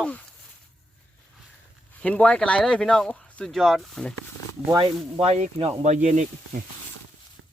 องเห็นบอยกระไรเลยพี่น้องโอ้สุดยอดบอยบอยอีกพี่น้องบอยเย็นอีกนี่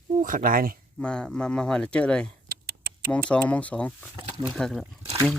อู้ขักหลายนี่มามามาหอยแล้วเจอเลย มองสองมองสองมึงคักแล้วนี่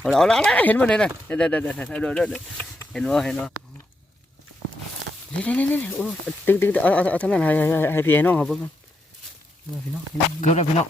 เอาละเอาละเอาละเห็นบ่เนี่ยนะเดี๋ยวเดี๋ยวเดี๋ยวเดี๋ยวเดี๋ยวเดี๋ยวเดี๋ยวเห็นบ่เห็นบ่นี่นี่นี่นี่โอ้ตึงตึงตึงเอาเอาเอาทางนั้นให้ให้ให้ให้พี่ให้น้องเขาเบิ่งก่อนเบิ่งพี่น้องเห็นบ่เกือบแล้วพี่น้อง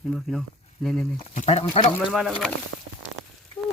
เห็นบ่พี่น้องนี่นี่นี่ไปดอกไปดอกมันมาแล้วมันอู้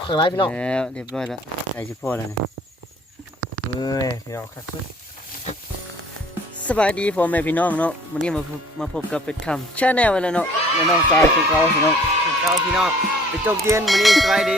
ขักหลายพี่น้องแล้วเรียบร้อยแล้วใส่เฉพาะแล้วนี่เฮ้ยพี่น้องขักสุดสบายดีพ่อแม่พี่น้องเนาะวันนี้มาพบมาพบกับเป็ดคำชาแนลแล้วเนาะและน้องสายคือเขาพี่น้องเจ้าพี่น้องไปจบเย็นมื้อนี้สบายดี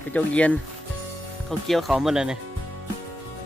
ไปจกเย็นเขาเกี่ยวเขาหมดแล้วเนี่ย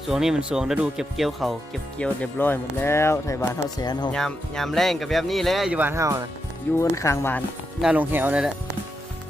สวงนี้มันสวงฤดูเก็บเกี่ยวเขาเก็บเกี่ยวเรียบร้อยหมดแล้วไทยบ้านเท่าแสนเฮายามยามแรงกับแบบนี้แหละอยู่บ้านเฮานะอยู่บนข้างบ้านหน้าลงเหวนั่นแหละ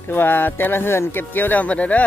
คือว่าแต่ละเฮือนเก็บเกี่ยวแล้วมดแล้วเด้อ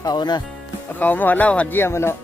เขานะเอาเขามาหอดเล่าหอดเยี่ยมมาเนาะ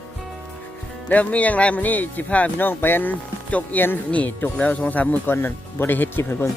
แล้วมีอย่างไรมื้อนี้สิพาพี่น้องไปอันจกเอียนนี่จกแล้วสองสามมือก่อนนั่นบ่ได้เฮ็ดคลิปให้เบิ่ง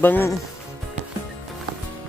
เบิ่ง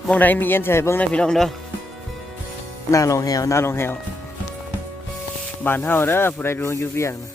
มองใดมีเอียนใส่เบิ่งนะพี่น้องเด้อหน้าลงเหวหน้าลงเหวบานเฮาเด้อผู้ใดดูอยู่เวียงนะ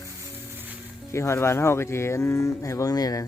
ที่ฮอดบานเฮาก็สิเห็นให้เบิ่งนี่แหละ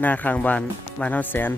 หน้าข้างบานบานเฮาแสน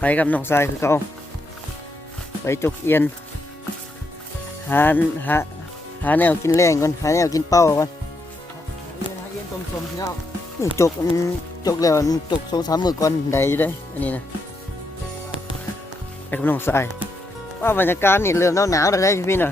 ไปกับน้องชายคือเก่าไปจกเอียน หาหาหาแนวกินแรงก่อนหาแนวกินเป้าก่อนเย็นเย็นต้มๆพี่น้องอื้อจกอันจกแล้วอันจกสองสามมือก่อนได้อยู่ได้อันนี้นะไปกับน้องชายว่าบรรยากาศนี่เริ่มหนาวหนาวๆแล้วได้พี่พี่น่ะ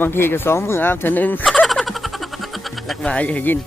บางทีก็สองมืออาบเท่านึงหลักหลายอย่ายิน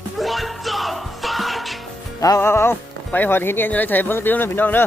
เอาเอาเอา ไปหอดเห็นเอียจะได้ใช้เบิ้งเตี้ยนะพี่น้องเด้อ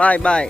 บายบาย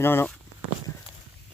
พี่น้องเนาะ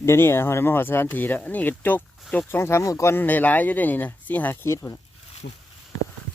เดี๋ยวนี้หอดแล้วมาหอดสถานที่แล้วอันนี่ก็จกจกสองสามมือก่อนหลายๆอยู่ด้วยนี่นะสี่หาคิดพุ่นน่ะ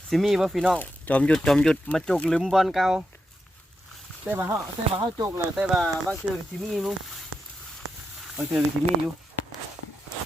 สิมีบ่พี่น้องจอมหยุดจอมหยุดมาจกลืมบอลเก่าแต่ว่าเฮาแต่ว่าเฮาจกแล้วแต่ว่าบางเทื่อก็สิมีอยู่บางเทื่อก็สิมีอยู่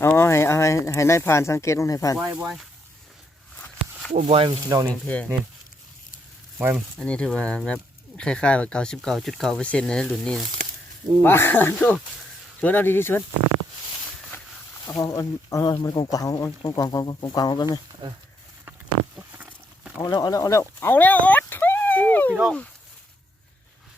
เอาเอาให้เอาให้ให้นายผ่านสังเกตลงนายผ่านบอยบอยโอ้บอยมันพี่น้องนี่โอเคนี่บอยมันอันนี้ถือว่าแบบคล้ายๆแบบเก้าสิบเก้าจุดเก้าเปอร์เซ็นต์ในรุ่นนี้นะ อู้ป้าดูชวนเอาดีๆชวนเอาเอาเอาเอามันกว้างๆเอากว้างๆกว้างๆกว้างๆเอากันไหมเอาแล้วเอาแล้วเอาแล้วเอาแล้วโอ๊ยพี่น้อง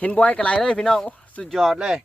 เห็นบอยกระไรเลยพี่น้องโอ้สุดยอดเลย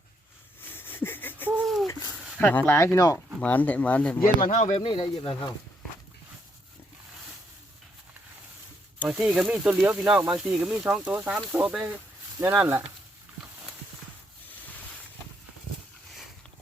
หักหลายพี่น้องหมันเถอะหมันเถอะเย็นมันเท่าแบบนี้เลยเย็นมันเท่าบางทีก็มีตัวเลี้ยวพี่น้องบางทีก็มีสองตัวสามตัวไปแน่นั่นแหละ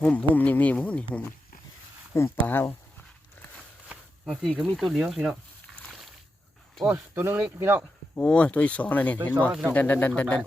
หุ่มหุ่มนี่มีบ่นี่หุ่มหุ่มปลาบ่บางทีก็มีตัวเลี้ยวพี่น้องโอ้ยตัวหนึงนี่พี่น้องโอ้ยตัวที่สองแล้วนี่ตัวเห็นสอบ่งพี่น้องดันดันดันดันดัน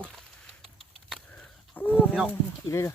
โอ้พี่น้องอีเลยเด้อ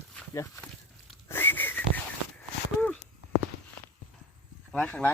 ไรขักไร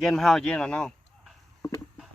เย็นเฮาเย็นมันเนาะ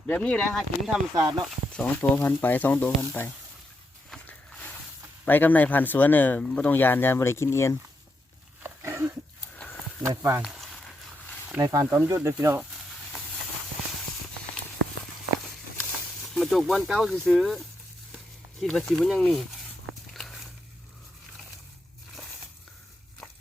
แบบนี้แหละหากินธรรมศาสตร์เนาะสองตัวพันไปสองตัวพันไป ไปกับนายพันสวนเนี่ยบ่ต้องยานยานบ่ได้กินเอียนในฟานในฟานต้อมยุดเด้อพี่น้องมาจกบอลเก้าซื้อๆคิดว่าสิมันยังมี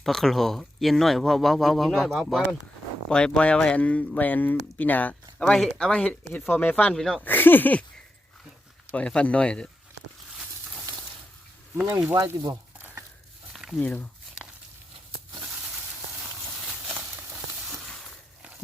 ปลาคโลเอียนน้อยเบาเบาเบาเบากินน้อยเบาเบาปล่อยมันปล่อยปล่อยเอาไว้อันไว้อันปีหนาเอาไว้เฮ็ดเอาไว้เฮ็ดเห็ดฟอร์เมฟันพี่น้อง ปล่อยฟันน้อยเถอะ มันยังมีไว้จิบ่นี่แล้ว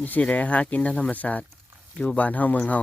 นี่สิแหละหากินทางธรรมศาสตร์อยู่บ้านเฮาเมืองเฮา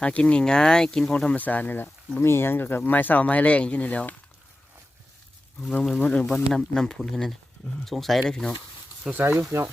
หากินง่ายๆกินของธรรมศาสตร์นี่แหละบ่มีหยังเกี่ยวกับไม้เศร้าไม้แรงอยู่นี่แหล้วเบิ่งเบิ่งเบิ่งเออบ่นำนำผุนขึ้นนั่นสงสัยเลยพี่น้องสงสัยอยู่พี่น้อง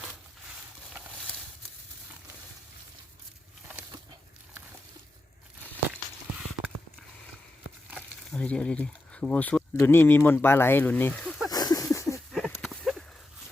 เอาดีๆเอาดี คือบ่สุดรุ่นนี้มีมนต์ปลาไหลรุ่นนี้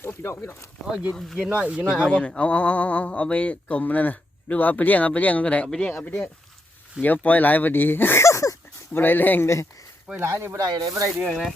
โอ้พี่น้องพี่น้องอ๋อเย็นเย็นหน่อยเย็นหน่อยเอาบ่เอาเอาเอาเอาเอาเอาไปต้มนั่นน่ะหรือว่าเอาไปเลี้ยงเอาไปเลี้ยงก็ได้เอาไปเลี้ยงเอาไปเลี้ยงเดี๋ยวปล่อยไหลพอดีบ่ไหลแรงเด้ไปหลายนี่บ่ได้เลยบ่ได้เดืองเลย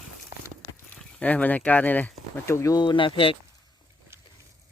เอ้ยบรรยากาศนี่เลยมาจุกอยู่หน้าแพก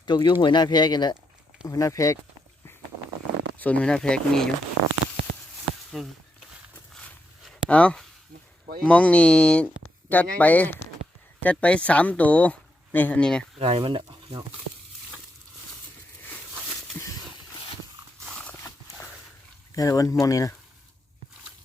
จุกอยู่หัวยหน้าแพกกันแหละหัวหน้าแพกส่วนหัวหน้าแพกมีอยู่เอา มองนี่จัดไป จัดไปสามตัวนี่อันนี้นะไรมันเนาะได้แล้ววันมองนี่นะ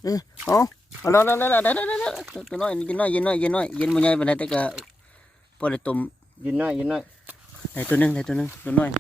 เอ้ยเอาเอาแล้วแล้วแล้วแล้วแล้วแล้วแล้วตัวน้อยเย็นน้อยเย็นน้อยเย็นน้อยเย็นบ่ใหญ่ปานใดแต่ก็พอได้ต้มเย็นหน่อยเย็นหน่อยได้ตัวหนึงได้ตัวหนึงตัวน้อย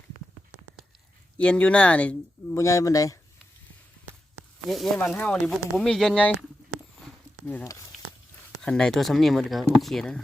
เย็นอยู่หน้านี่บ่ใหญ่ปานใดเย็นเย็นวันเฮาดิบ่บ่มีเย็นไงนี่แหละ คันใดตัวสำนีมันก็โอเคนะ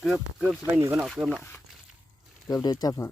เกือบเกือบสิไปหนีกันเนาะเกือบเนาะเกือบเดือดจับฮะ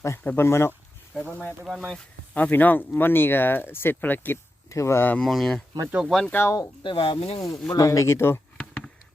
ไปไปบนมาเนาะไปบ้านใหม่ไปบ้านใหม่เอาพี่น้องวันนี้ก็เสร็จภารกิจถือว่ามองนี่นะมาจกวันเก่าแต่ว่ามันยังบ่น้ลอองยได้กี่ตัว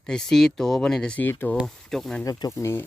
ได้สี่ตัววันนี้ได้สี่ตัวจกนั้นกับจกนี้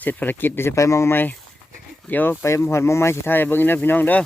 เสร็จภารกิจเดี๋ยวจะไปมองใหม่เดี๋ยวไปหอดมองใหม่สิท้ายเบิ่งนะพี่น้องเด้อ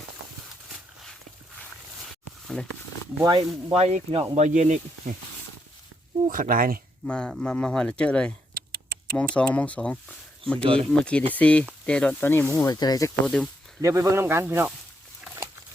บอยบอยอีกพี่น้องบอยเย็นอีกนี่อู้ขักหลายนี่มามามาหอดแล้วเจอเลย มองสองมองสองเมื่อกี้สุดยอดเลยเมื่อกี้ได้สี่แต่ตอนนี้ผมว่าจะได้จักตัวเต็มเดี๋ยวไปเบิ่งน้ำกันพี่น้อง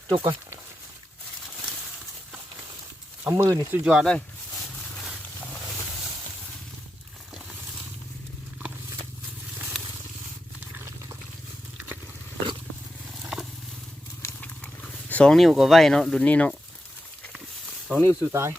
จกก่อนเอามือนี่สุดยอดเลยสองนิ้วก็ไหวเนาะรุ่นนี้เนาะ สองนิ้วสุดท้าย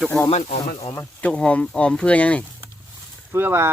จกออกมันออกมันออกมันจกหอมออมเพื่อหยังนี่เพื่อว่า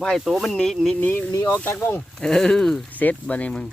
บ่ให้โตวมันหนีหนีหนีหนีออกจากวงเออเซ็ตบันนี้มึง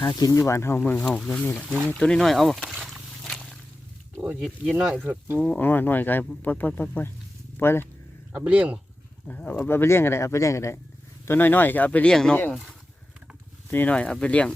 หากินอยู่บ้านเฮาเมืองเฮาเรื่องนี้แหละเรื่องนี้ตัวนี้น้อยเอาบ่โอ้ยเย็นเย็นหน่อยเพื่อโอ้เอาน้อยน้อยไกลปล่อยปล่อยปล่อยปล่อยปล่อยเลยเอาไปเลี้ยงบ่เอาเอาเอาไปเลี้ยงก็ได้เอาไปเลี้ยงก็ได้ตัวน้อยน้อยจะเอาไปเลี้ยงเนาะไปลี้ย ตัวนี้น้อยเอาไปเลี้ยง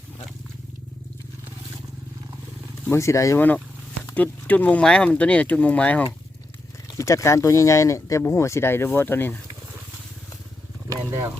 เบิ่งสิได้อยู่บ่เนาะจุดจุดมุ่งหมายเฮามันตัวนี้แหละจุดมุ่งหมายเฮาสิจัดการตัวใหญ่ๆเนี่ยแต่บ่ฮู้ว่าสิได้หรือบ่ตัวนี้น่ะแม่นแล้ว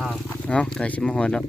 อ้าวเอาไก่สิมาฮอดแล้ว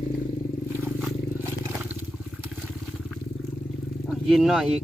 เย็นหน่อยอีก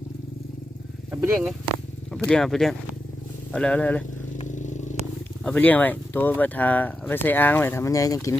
เอาไปเลี้ยงไงเอาไปเลี้ยงเอาไปเลี้ยงเอาเลยเอาเลยเอาเลยเอาไปเลี้ยงไว้ตัวไปทาเอาไปใส่อ่างไว้ทำมันใหญ่จังกิน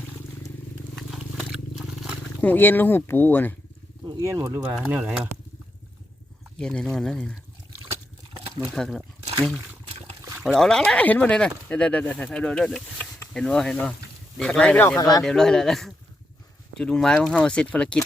หูเย็นหรือหูปูอะนี่เย็นหมดหรือว่าแนวไหนวะเย็นแน่นอนแล้วนี่นะมันคักแล้วนี่เอาละเอาละเอาละเห็นบ่เนี่ยนะเดี๋ยวเดี๋ยวเดี๋ยวเดี๋ยวเดี๋ยวเดี๋ยวเห็นบ่เห็นบ่เรียบร้อยแล้วเรียบร้อยเรียบร้อยแล้วนะจุดลุงไม้ของเฮาเสร็จภารกิจ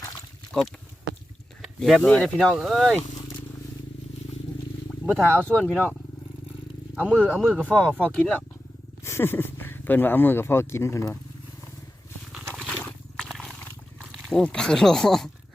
กบเรียแบบร้อนี้ยเลยพี่น้องเอ้ย บุถาเอาส่วนพี่น้องเอามือเอามือกับฟอฟอกินแล้ว เพิ่นว่าเอามือกับพ่อกินเพิ่นว่าโอ้ปลากระโล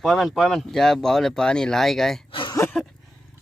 ปล่อยมันปล่อยมันอย่าบอกเลยปลานี่หลายไกล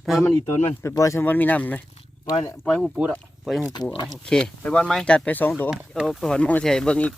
ปล่อยมันอีตนมันไปปล่อยสมอนมีน้ำเลยปล่อยเนี่ยปล่อยหูปูดอะปล่อยหูปูเอาโอเคไปบอลไหมจัดไปสองตัวเอาไปหอนมองเสียเบิ่งอีก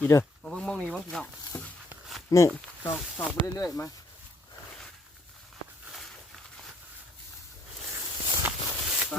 อีเด้อมาเบิ่งมองนี่บ้างพี่น้องนี่สองสองไปเรื่อยๆมา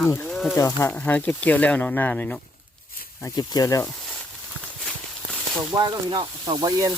นี่เขาเจะหาหาเก็บเกี่ยวแล้วเนาะหน้าหน่อยเนาะหาเก็บเกี่ยวแล้วสองใบก็พี่น้องสองใบเอียน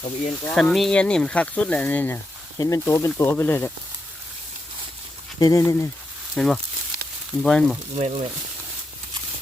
สองใบเอียนก็คันมีเอียนนี่มันคักสุดแหละนี่เนี่ยเห็นเป็นตัวเป็นตัวไปเลยแหละนี่นี่นี่นี่เห็นบ่เห็นบ่เห็นบ่เมนเมน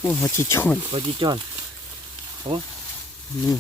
โอ้หัวจิจอนบอจีจอนนี่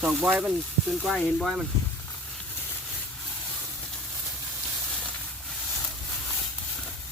สองใบมันเป็นกว้ายเห็นใบมัน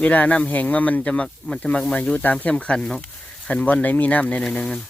เวลาน้ำแห้งมามันจะมักมันจะมักมาอยู่ตามเข้มขันเนาะขันบอลได้มีน้ำในหน่อยหนึงนั่น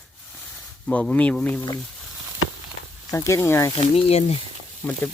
บ่บ่มีบ่มีบ่มีสังเกตง่ายๆขันมีเอียนนี่มันจะ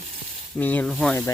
มีห้อยไป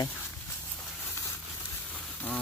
อ๋อ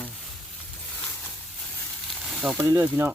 สองไปเรื่อยๆพี่น้อง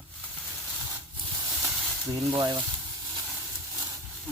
ดูเห็นใบปะ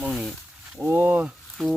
มองนี่โอ้โอ้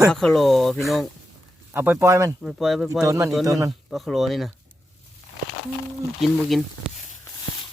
ปลาคาโลพี่น้องเอาไปปล่อยมันไปปล่อยไปปล่อยอีต้นมันอีต้นมันปลาคาโลนี่นะ กินบ่กิน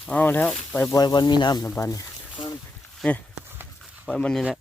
เอาแล้วไปปล่อยวันมีน้ำนะบ้านนี่เนี่ยปล่อยมันนี่แหละ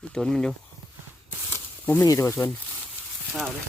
อีต้นมันอยู่มันไม่มีตัวชนข้าวเลย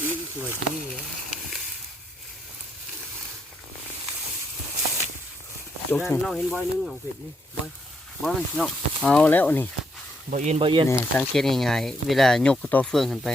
นี่สวยจริงเลยจกแล้วสิน้องเห็นบอยนึงของเผ็ดนี่บอยบอยมันน้องเอาแล้วนี่บอยเอียนบอยเอียนเนี่ยสังเกตง่ายๆเวลายกตัวเฟืองขึ้นไป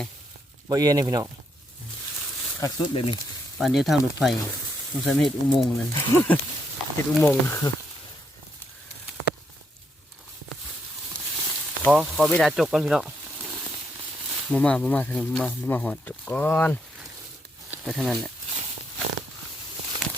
บอยเอียนนี่พี่น้องคักสุดแบบนี้ปานเดียวทางรถไฟต้องใช้เห็ดอุโมงค์เลยเห็ดอุโมงค์ขอขอไม่ได้จกก่อนพี่น้องมามามามาทางนี้มามามาหอดจกก่อนไปทางนั้นแหละ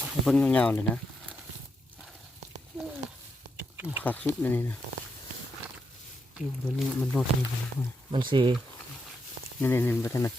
ให้เพิ่งยาวๆเลยนะขักสุดเลยนี่นะอยู่ตัวนี้มันรถนี่มันรถมันสี นี่นี่นี่ไปทางนั้น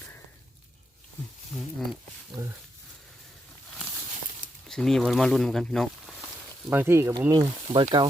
อืมอืมอืมเออสิมีบอลมาลุ้นเหมือนกันพี่น้องบางที่กับบุมีบอยเก่า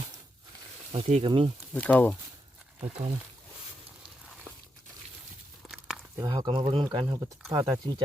บางที่กับมีไปเก่าบ่บอยเก่าแต่ว่าเขาก็มาเบิ่งนำกันเขาพาตัดสินใจ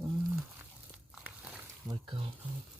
อืมบอยเก่า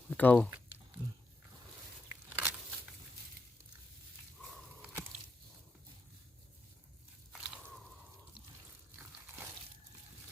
ไปเก่า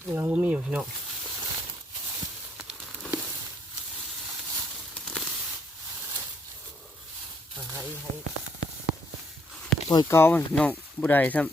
ยังบ่มีอยู่พี่น้องให้ให้ปล่อยเก่ามันพี่น้องบุได้ซ้ำ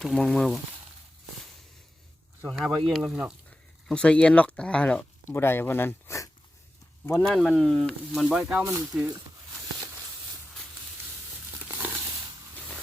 ทุกมองมือบ่ส่วนหาบอยเอียนก่อนพี่น้องต้องใส่เอียนล็อกตาแล้วบุได้วันนั้นบนนั่นมันมันบอยเก่ามันซื้อ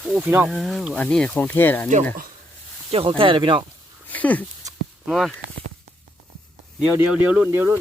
โอ้พี่น้องเออันนี้เนี่ยของเทศอันนี้นะ เจ้าของแท้เลยพี่น้อง มาเดียวเดียวเดียวรุ่นเดียวรุ่น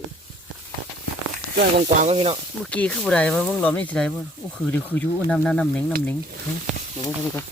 เจ้ากว้างๆก็พี่น้อง เมื่อกี้คือบุได้มาเบิ่งรอบนี้สิได้บ่โอ้คือเดี๋ยวคืออยู่น้ำน้ำน้ำเหน็งน้ำเหน็งเฮ้ยเดี๋ยวเบิ่งทำก่อน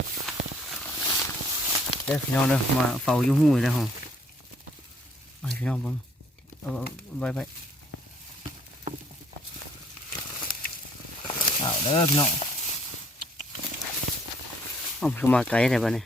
เด้อพี่น้องเด้อมาเฝ้าอยู่หูยแล้วฮะไปพี่น้องเบิ่งเอาเอาเอาไปไปเอาเด้อพี่น้องเอาคือมาไกลได้ปะเนี่ย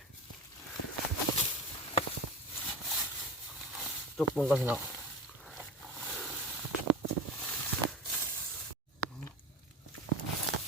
จุกลงก่อนพี่น้อง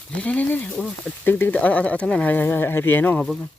เร็วเร็วเร็วเร็วโอ้ตึงตึงเอาเอาเอาทำนั้นให้ให้ให้ให้พี่ให้น้องเขาเบิ่งก่อน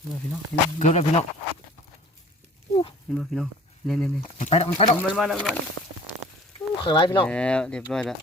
เห็นบ่พี่น้องเห็นบ่เกือบแล้วพี่น้องเห็นบ่พี่น้องเนี่ยเนี่ยเนี่ยไปแล้วไปแล้วมันมาแล้วมันมาแล้วข้างไรพี่น้องแล้วเรียบร้อยแล้ว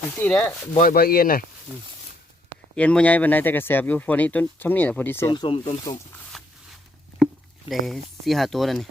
จังซี่แหละบอยบอยเอียนน่ะเย็นบ่ใหญ่ปานใดแต่ก็แสบอยู่พอนี้ต้นซ้ำนี่แหละพอดีแสส้บมส้มต้มส้มได้สี่ห้าตัวแล้วนี่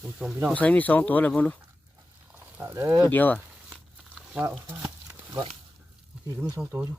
ต้มส้มพี่ต้น้อองงใช้มีสองตัวแล้วบ่รู้เอาเด้อตัวเดียวอะว้าวว้าวพี่ก็มีสองตัวอยู่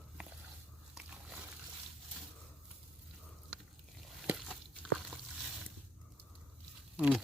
อืม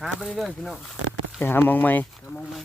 หาไปเรื่อยๆพี่น้องไปหาหมองใหม่หามองไหม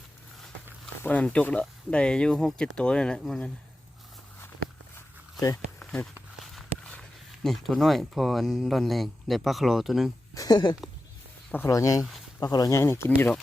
วันนั้นจกแล้วได้อยู่หกเจ็ดตัวเลยแหละวันนั้น เจ้นี่ตัวน้อยพออันร้อนแรงได้ปลาขลอตัวหนึงปลาขลอใหญ่ปลาขลอใหญ่นี่กินอยู่ดอก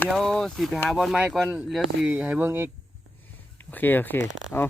เดี๋ยวสิไปหาบอลไม้ก่อนเดี๋ยวสิให้เบิ่งอีกโอเคโอเคเอา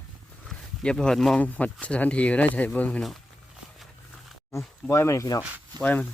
เดี๋ยวไปหอดมองหอดสถานที่ก็ได้ใช้เบิ้งพี่น้องบอยมันนี่พี่น้องบอยมัน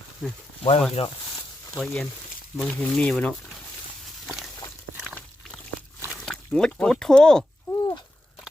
บอยมันพี่น้องบอยเอียนเบิ้งเห็นมีบ่เนาะโอ้ยโอ้โถ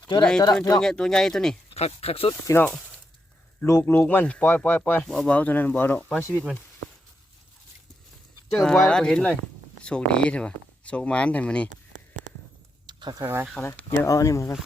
เจอได้เจอได้ตัพี่วน้องใหญ่ตัวใหญ่ตัวนี้คักคักสุดพี่น้องลูกลูกมันปล่อยปล่อยปล่อยเบาๆตัวนั้นเบาดอกปล่อยชีวิตมันเจอบอยแล้วก็เห็นเลยโชคดีใช่ปะโชคหมานใช่ไหมนี่คักคักไรคักนะเดี๋ยวเอาอันนี้มากัน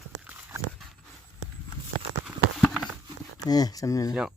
นี่สำเนียง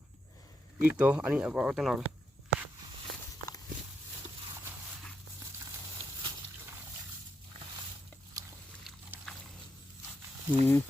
อีกตัวอันนี้เอาเอาตัวหนอกอืม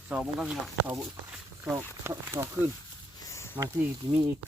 สอบมันก็พี่องสอบสอบสอบขึ้น มาที่มีอีก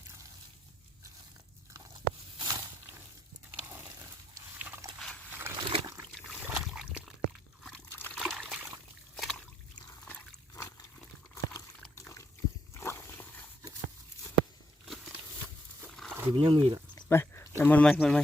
ดิบยังมีหรอไปไปมันไม่มันไม่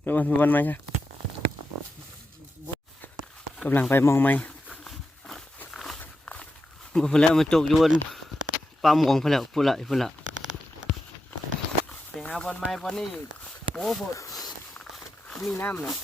ไปวันวันไหมใช่กำลังไปมองไม่ พูดแล้วมาจกอยวนปลาหมวงพูดแล้วพูดละพูดละไปหาบอลไม้บอลนี่โอ้โหมีน้ำเนาะ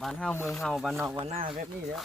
บ้านเฮาเมืองเฮาบ้านนอกบ้านหน้าแบบนี้แล้ว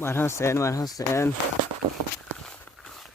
บาทเท่าแสนบาทเท่าแสน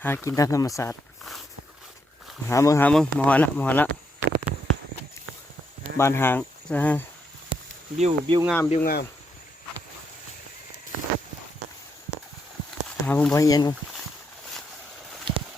หากินตามธรรมศาสตร์หาเบิ่งหาเบิ่งมาหอละมาหอละบ้านหางซะฮะ บิวบิวงามบิวงามหาเบิ่งบ่เย็นก่อน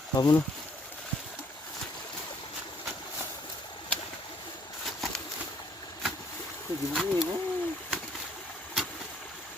ขอมึงดูคืออยู่นี่บ่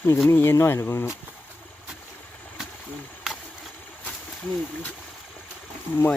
นี่ก็มีเย็นน้อยเหรือเบิ่งเนาะนี่ไม่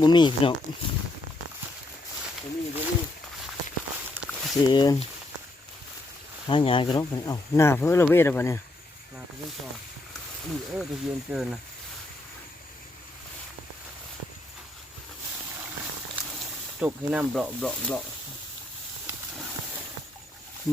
บ่มีพี่น้องบ่มีบ่มีเสียนหาหยาก็ร้องไปเอ้าหน้าเพิ่นละเวทแล้วบัดเนี่ยลาไปยังซอนี่เออจะเย็นเกินนะจกให้น้ำเบาะเบาะเบาะ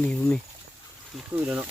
มีบ่มีคือแล้วเนาะ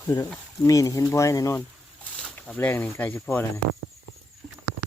คือแล้วมีนี่เห็นบ่อยแน่นอนอับแรกนี่ใกล้สิพอแล้วนี่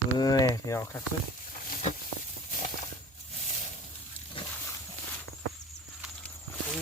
เอ้ยเดี๋ยวคักสุด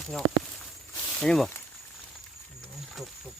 พี่น้องอันนี้บ่จกจก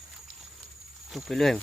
ทุกไปเรื่อย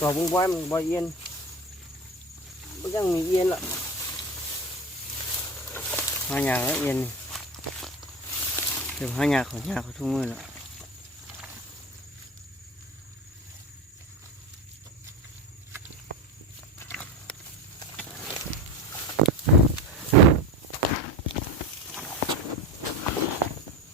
ตัวบุ้งบอยมันบอยเย็นมันยังมีเย็นละหาหยาแล้วเย็นนี่เดี๋ยวหาหยาเขาหยาเขาทุกมื้อแล้ว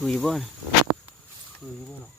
คุยบ่นะคืออยู่บ่เนาะ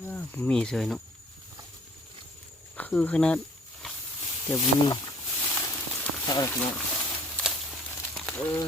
บ่มีเสยเนาะคือขนาดแต่บ่มีถ้าอะไรพี่น้องเออ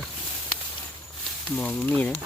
บ่บ่มีเลย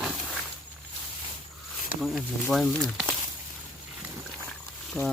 บางอันมันบ่อยมันก็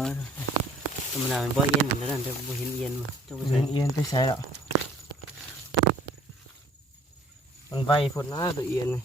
ธรรมดามันบ่อยเย็นเหมือนกันแต่บ่เห็นเย็นมาเจ้าบ่ใส่เย็นไปใช้แล้ว มันใบฝนหน้าตัวเอียนเลย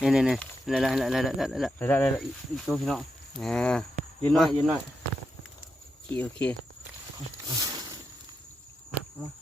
นี่นี่นี่ละละละละละละละได้ได้ได้อีกตัวพี่น้องอ่ายืนหน่อยยืนหน่อยโอเคโอเค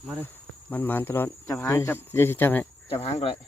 มาเลยมันมันตลอดจับหางจับเดี๋ยวสิจับให้จับหางก็เลย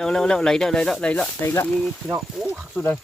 ร็วเร็วเร็วไหลเด้อไหลเด้อไหลเด้อไหลเด้ออีพี่น้องโอ้สุดเลย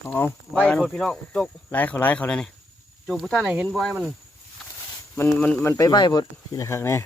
เอาเอาใบฝนพี่น้องจกไหลเขาไหลเขาเลยนี่จกผู้ท่านไหนเห็นบ่อยมัน มันมันมันไปใบฝนสิละคักแน่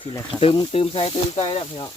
สิละคักตืมตืมใส่ตืมใส่แล้วพี่น้อง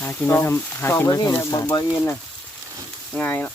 หากินมาทำหาสองกินใบมานี่ทำเนี่ยศาสตร์บ่เอียนน่ะง่ายเนาะ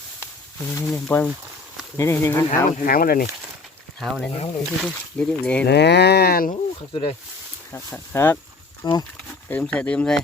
นี่นี่นี่บอยนี่นี่นี่หางหางหางมันเลยนี่ เท้าเลยเดี๋ยวเดี๋ยวเดี๋ยวแน่นโอ้ขักสุดเลยครับครับครับเอาเติมใส่เติมใส่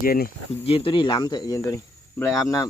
เย็นนี่เย็นตัวนี้ล้ำแต่เย็นตัวนี้บลายอาบน้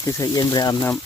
ที่ใส่เย็นไปอาบน้ำ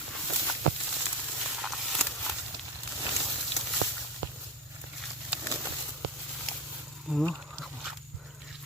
โอ้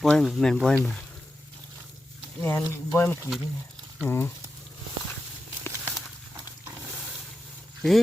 บอยมันแม่นบอยมันำแน่นบ่อยเมื่อกี้นี่อ๋อ เฮ้ย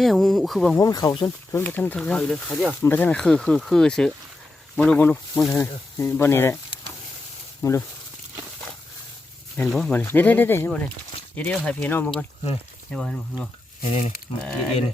คือว่าหัวมันเข่าชนชนไปทันทันเอาเลยเอาเดียวมันไปทันคือคือคือซื้อมาดูมาดูมาดูนี่บนนี้แหละมาดูเห็นบ่บนนี้เดี๋ยวเดี๋ยวเดี๋ยวเห็นบ่เนี่ยเดี๋ยวเดี๋ยวให้พี่น้องมาก่อนเห็นบ่เห็นบ่เห็นบ่นี่นี่นี่นี่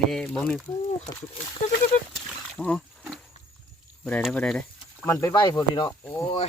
นี่บ่มีโอ้บ่ได้เด้บ่ได้เด้มันไปใบฝนพี่น้องโอ้ย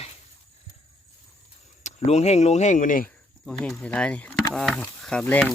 ลุงเฮงลุงเฮงวันนี้ต้องเฮงสิได้นี่ว้าวขับแรง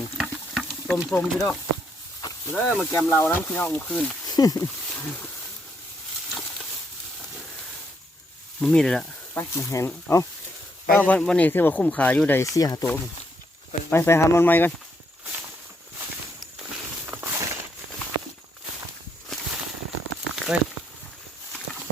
ส้มสมๆพี่น้อง เด้อมาแกมเราน้ำพี่น้องเมื่อคืนบ่มีเลยล่ะไปมันแห้งเอ้าไปวันวันนี้ถือว่าคุ้มค่าอยู่ได้4 5ตัวพุ่นไปไปหามันใหม่ก่อน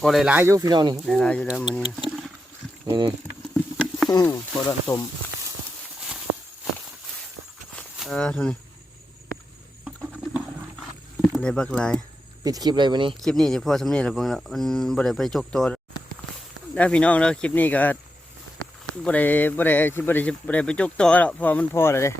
ก็เลยหลายอยู่พี่น้องนี่เวลาอยู่แล้วมันนี่นะนี่นี่อืมพอดอนสมเออเท่านี้อะ ไรบักหลาย ปิดคลิปเลยวันนี้ คลิปนี้จะพอสำเนียงแล้วเบิ่งแล้วมันบ่ได้ไปจกตัวแล้วพี่น้องแล้วคลิปนี้ก็บ่ได้บ่ได้สิบ่ได้สิบ่ได้ไปจกตัวแล้วเพอมันพอแล้วเด้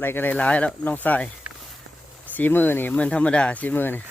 ไรก็ได้หลายแล้วน้องสายสีมือนี่มันธรรมดาสีมือนี่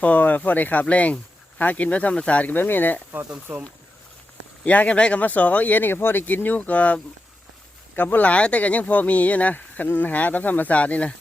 พอพอได้ขับแรงหากินแบบธรรมชาติก็แบบนี้แหละพอต้มส้มยากันไรกับมาสอกเอาเอียนนี่ก็พอได้กินอยู่ก็กับบ่หลายแต่ก็ยังพอมีอยู่นะคันหาตามธรรมชาตินี่นะ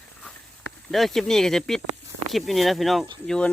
เด้อคลิปนี้ก็จะปิดคลิปอยู่นี่นะพี่น้องยูน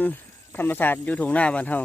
ธรรมชาสติอยู่ถุงหน้าบ้านเฮา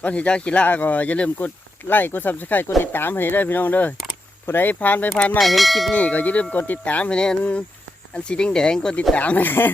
ก่อนที่จะกีฬาก็อย่าลืมกดไลค์กดซับสไครต์กดติดตามให้เด้พี่น้องเด้อผู้ใดผ่านไปผ่านมาเห็นคลิปนี้ก็อย่าลืมกดติดตามให้แน่อันอันสีแดงๆกดติดตามให้แน่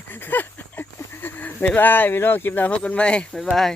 บ๊ายบายพี่น้องคลิปหน้าพบกันใหมบ๊ายบาย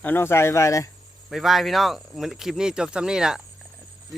เอาน้องสายบ๊ายบายเลยบ๊ายบายพี่น้องเหมือนคลิปนี้จบซ้ำนี่ละ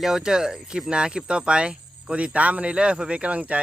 เร็วเจอคลิปหน้าคลิปต่อไปกดติดตามมาในเด้อเพื่อเป็นกำลังใจ